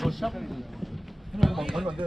너 시합 막 걸면 안 돼.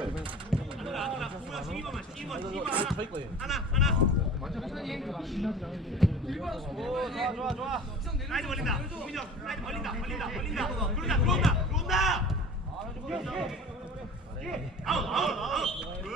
라이드 벌린다. 민영, 라이드 벌린다. 벌린다. 벌린다. 들어온다. 들어온다. 들어온다. 아웃, 아웃, 아웃. 굿.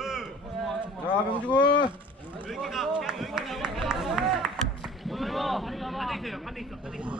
자, 명주군. 여기가 그냥 여기가. 아, 많이 가. 많이 가. 많이 가.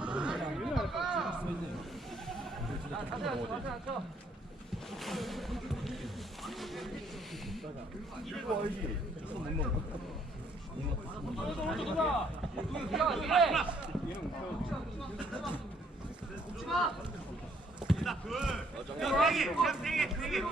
야, 안 들어가면 돼. 뒤에, 뒤에.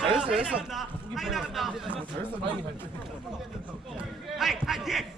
잘했어, 잘했어. 잘했어. 하이, 하이, 뒤에.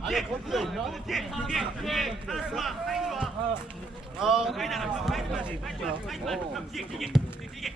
아, 형, 뒤에. 뒤에, 뒤에, 뒤에. 하나 좋아. 하이 좋아. 아. 하 이 좋아야지. 하이 좋아야지. 하이 좋아야지. 형, 뒤에, 뒤에. 뒤에.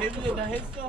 대부분 다 했어.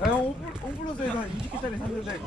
야, 형, 홈플- 홈플러스에서 한 20개짜리 샀는데,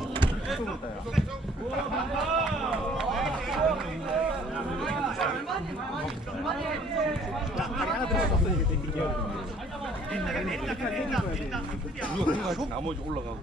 그거 나머지 올라가고.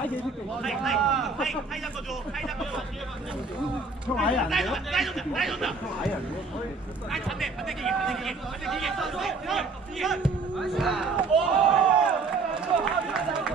하이, 하이, 하이, 하이 잡아줘. 하이 잡아줘. 형 아예 안 돼요? 나이 온다, 나이 온다. 아예 안 돼요? 나이 반대, 반대 기계, 반대 기계, 반대 기계. 기계.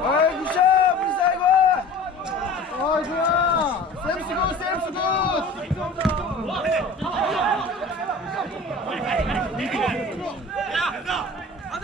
아이, 굿샷! 우리 사이버! 아, 좋아! 샘스 굿, 샘스 굿! 야, 너! 샘스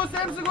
굿! 샘스 굿!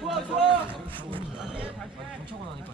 좋아 좋아 경차고 나니까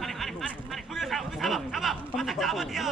아래 아래 아래 거기 잡아 잡아 잡아 맞다 잡아 뛰어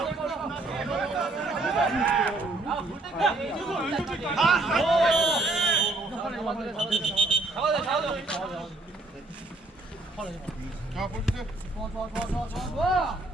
아, 볼 주세요. 좋아, 좋아, 좋아, 좋아, 좋아.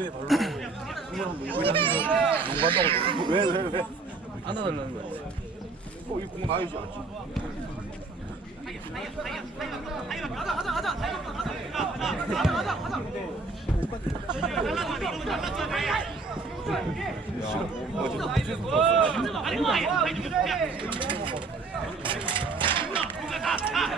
이후에 별로 왜왜 왜? 안아달라는 거야. 이공 나야지 않지?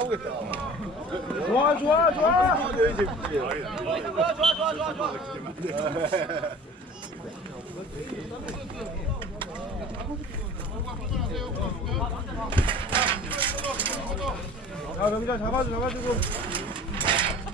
나오겠다. 좋아 좋아 좋아. 좋아 좋아 좋아 좋아. 자 경기장 잡아줘 잡아주고.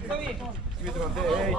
형이. 집에 들어간대.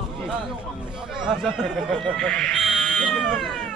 아 자.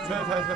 자자자.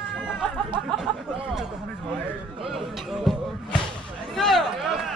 하지 마.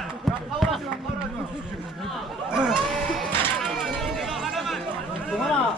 동환아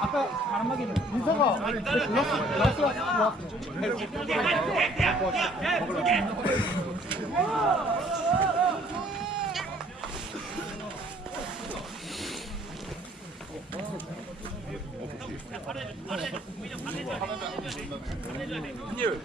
아까 바람막이는 인서가 글라스 글라스가 한일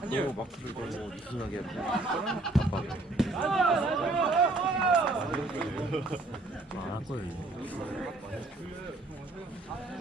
한일 막 들고 느슨하게 아빠 안할 거예요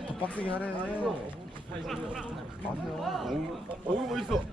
더 빡세게 하래 맞아요 어우 멋있어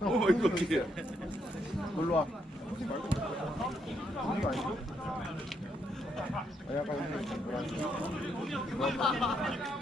어우 멋있어 어떻게 놀러 와 굳이 말고 굳이 아니고 약간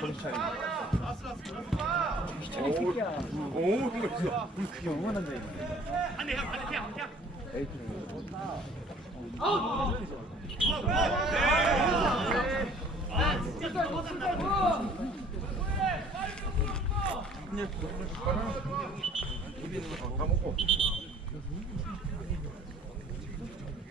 전차이 오오 그거 있어. 그게 영원한 자이 안돼 안돼 안돼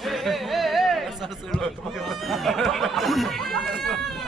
알았어 알았어 일로 와.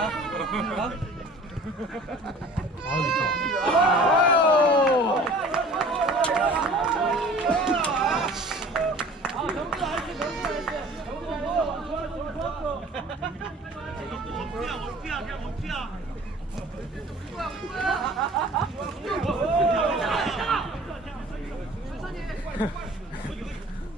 아, 있다.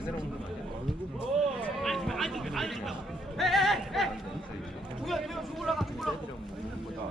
옛날에 오는 거 아니야?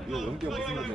이거 연기 무슨 연기?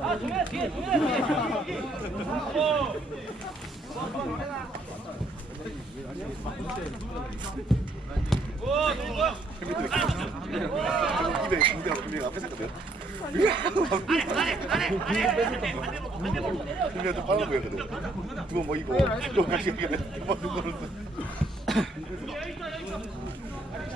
아, 조야 뒤에, 조야 뒤에. 어. 김미한테 팔아 보였거든. 두번 먹이고 또 같이 가게 두번 걸었어.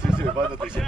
진실 맞아 되게.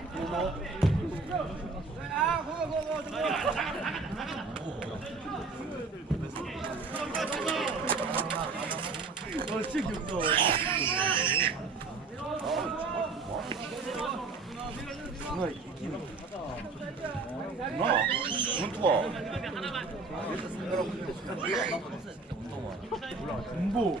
전투가 군보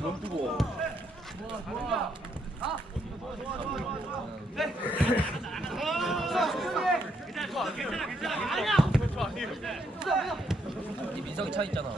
전투고 이 민성이 차 있잖아.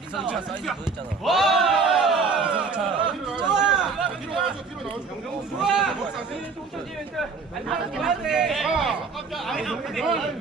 민성이 차 사이즈 그거 있잖아. 민성이 차 있잖아. 뒤로 나와줘 뒤로 나와줘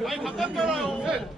아니 가깝잖아요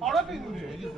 바로 앞에 있는데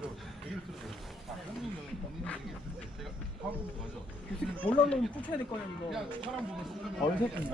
몰라놓으면 푹 해야 될 거야 이거 어색해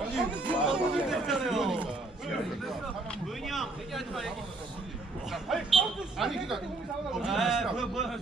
아니 그니까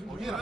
보현아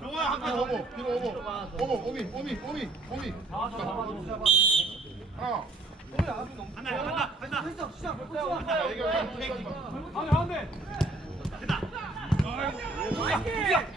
경호야 한번 오고 뒤로 오고 오고 오미 오미 오미 오미 하나 간다 간다. 간다 사이드 뭐야 사이드 사 해해해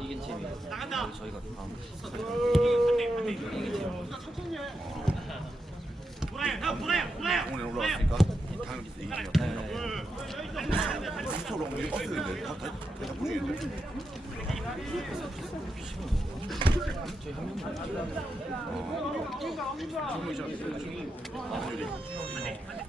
이긴 팀이 나간다 저희가 다음 이긴 팀. 돌아요 형 돌아요 돌아요 오늘 돌아요 올라왔으니까 당연히 이기죠 서로 우리 버스인데 다 부주인데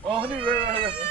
어 하늘 왜왜왜 사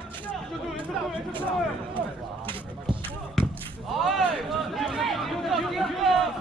이드 사이드 사이드 잡아봐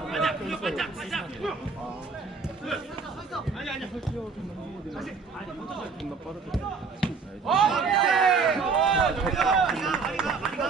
반짝 반짝 반짝 아니 아니 많이 가 많이 가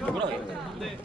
누구랑 해?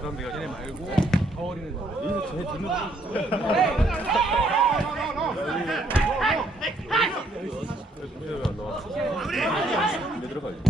그럼 내가 얘네 말고 제일 왜안 나와? 내 들어가야지.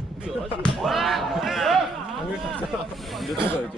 내 들어가야지.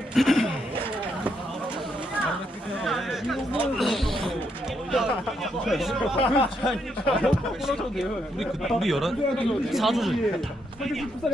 우리 그, 우리 열한 사주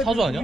사주 아니야?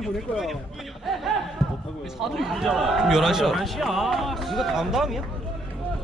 보낼 거야. 그럼 열한 시야. 이거 다음 다음이야?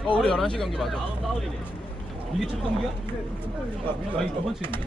어 우리 11시 경기 맞아. 이게 첫 경기야? 아 이게 두 번째인데.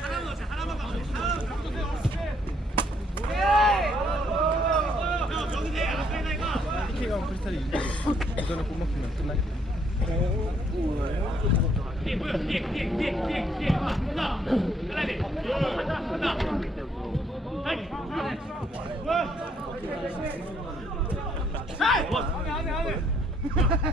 하나만 넣자 하나만 가 하나만 형 여기서 해 앞에 나 이거 PK가 크리스탈이 그 전에 골 먹히면 끝나니까. 뒤에 보여 뒤에 뒤에 뒤에 뒤에 뒤에 간다 가야 돼 간다 간다 하이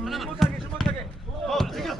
하나만 못하게 못하게 어 지금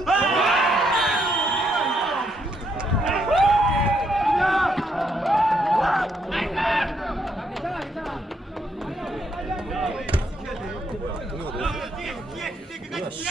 뒤에 뒤에 뒤에 그까지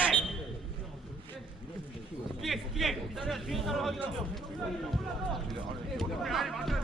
뒤에 뒤에 뒤에 뒤에 따라 확인하죠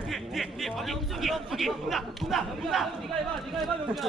뒤에 뒤에 뒤에 거기 거기 거기 온다 온다 온다 네가 해봐 네가 해봐 여기야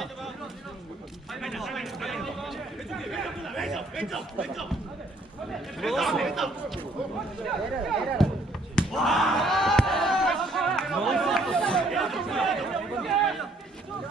왼쪽 왼쪽 왼쪽 왼쪽 왼쪽 왼쪽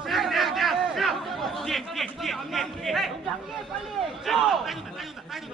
그냥 그냥 그냥 그냥 뒤에 뒤에 뒤에 뒤에 뒤에 빨리 빨리 빨리 빨리 빨리 가야 돼 가야 돼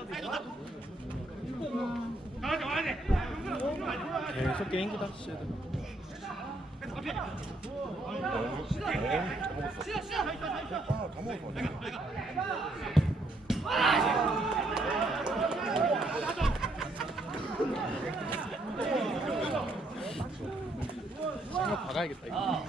계속 게임기 다치셔야 돼. 아, 다 먹었어. 생각 박아야겠다 이거.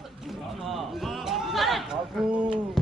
아구.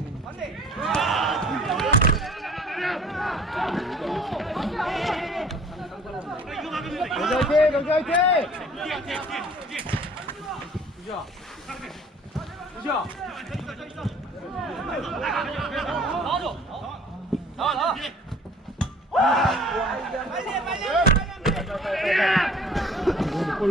명재 화이팅!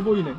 보이네.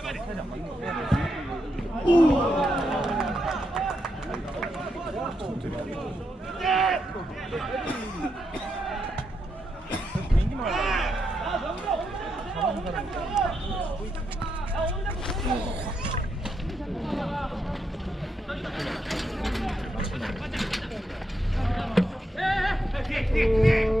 오.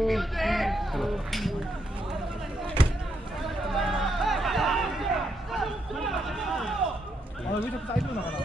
아, 왜 자꾸 사이드로 나가나? 어,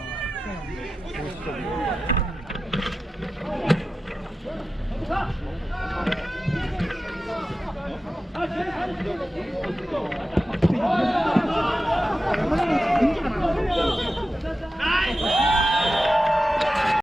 진짜.